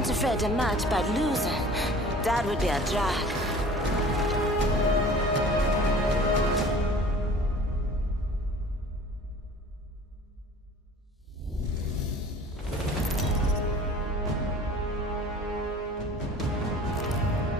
ain't afraid to match, but losing, that would be a drag.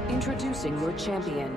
Introducing your champion.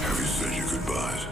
Have you said your goodbyes?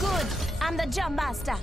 Good, I'm the jump master.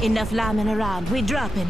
Enough lambing around, we dropping.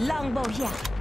Longbow here.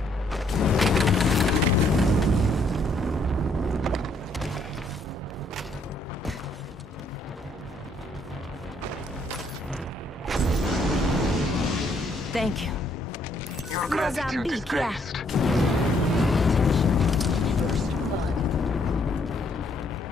Gratitude is Mozambique, yeah. greatest.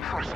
First. First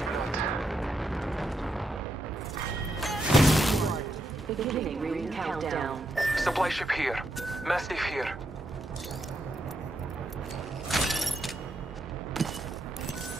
blood. Beginning ring countdown. Supply ship here. Mastiff here.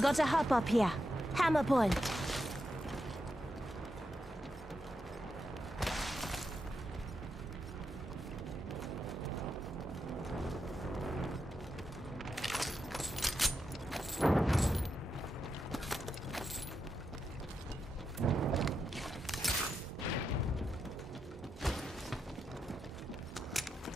Got a hop up here. Hammer point.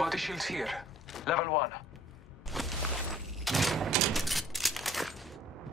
Body shields here. Level one.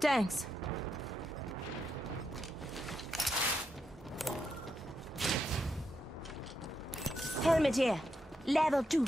Thanks. Helmet here. Level 2.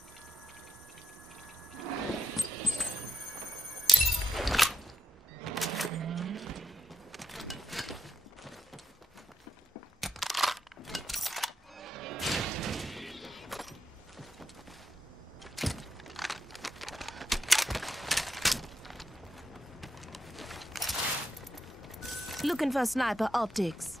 Looking for sniper optics.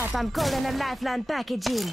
Listen I'm calling a lifeline package in.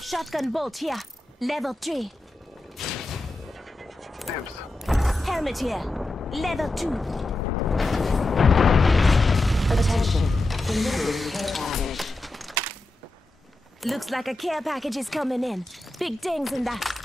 Shotgun bolt here. Level 3. Dibs. Helmet here. Level 2. Attention. Delivering care package. Looks like a care package is coming in. Big dings in that.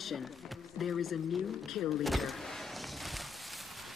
Attention. There is a new kill leader.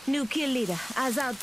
New kill leader. Eyes out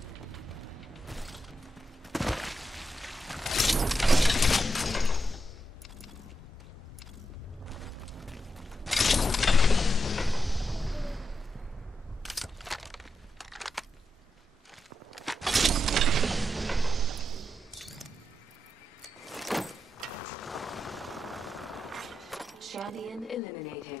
Champion eliminated.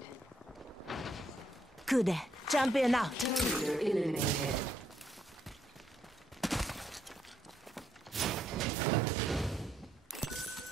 Good. Jump in now. Kill leader eliminated.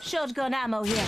Shotgun ammo here.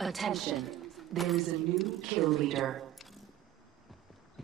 Attention. There is a new kill leader.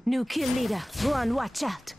New kill leader. Go on, watch out.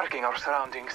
Marking our surroundings.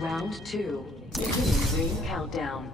Round two. Beginning ring countdown.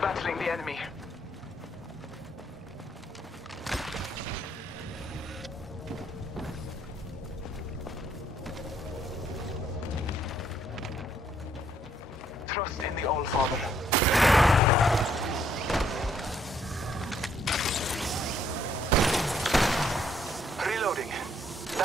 Battling the enemy.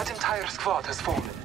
That entire squad has fallen.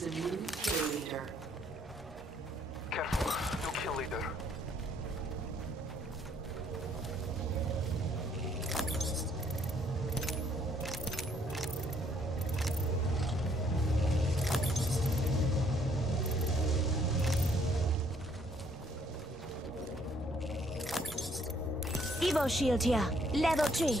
Shield here, level 3.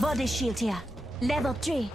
Body shield here, level 3.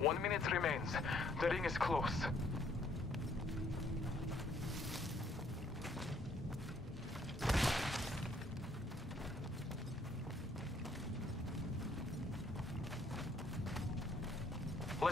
One minute remains. The ring is close.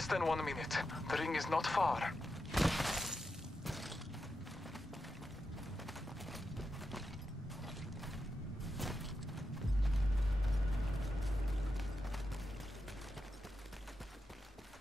Less than one minute. The ring is not far.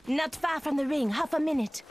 Not far from the ring, half a minute.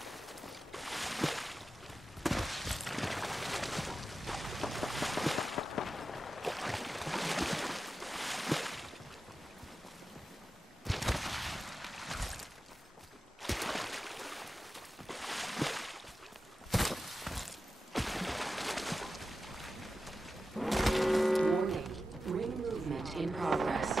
Warning. Ring movement in progress.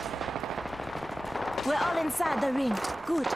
We're all inside the ring. Good.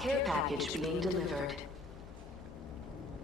Care package being delivered.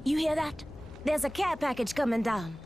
You hear that? There's a care package coming down.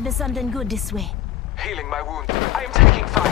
Might be something good this way. Healing my wound. I am taking fire.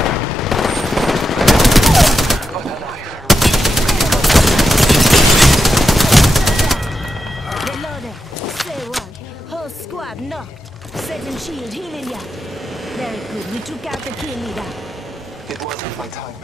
But alive. Reloaded. Say what? Whole squad knocked. Setting shield, healing ya. Very good. We took out the kill leader. It wasn't my time.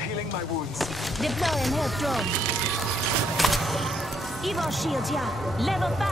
Healing my wounds. Deploying health drone. Evo shields ya. Level 5.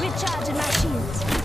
Recharging my shields.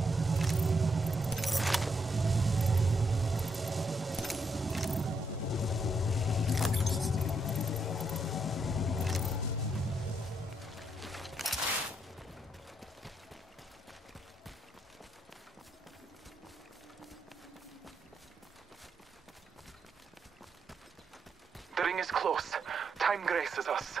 Ring is close. Time graces us.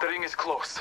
The ring is close.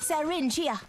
Syringe here.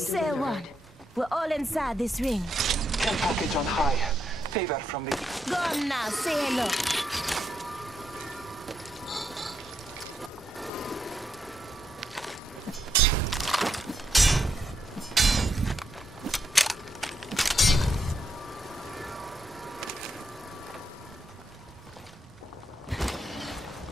Say what? We're all inside this ring. Care package on high. Favor from the Go on now, say hello.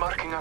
marking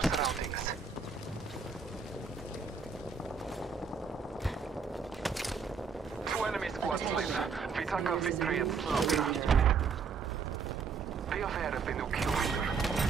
squad slip. We took our victory at Be aware of the new kill leader.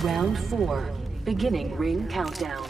Round four. Beginning ring countdown.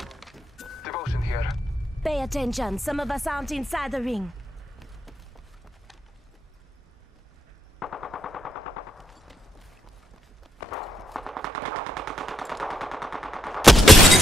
Devotion here. Pay attention, some of us aren't inside the ring.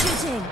Shooting!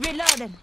Reloading!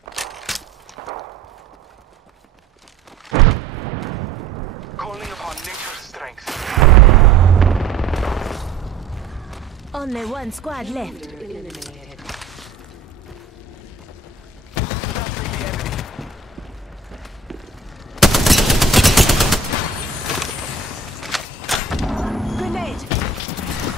Only one squad left.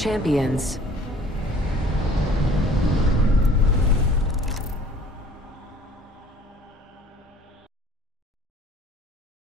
Champions.